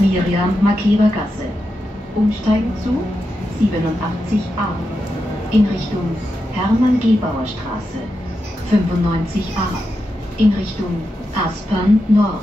Miriam Markiver Gasse. Umsteigen zu 87a. In Richtung Hermann Gebauer Straße. 95a. In Richtung Aspern Nord.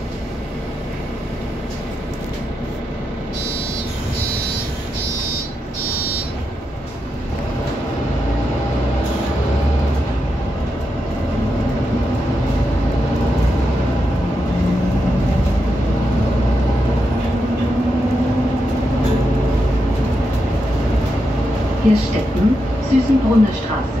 Hirstetten, Süßenbrunner Straße.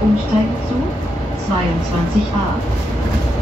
Umsteigen zu 22a.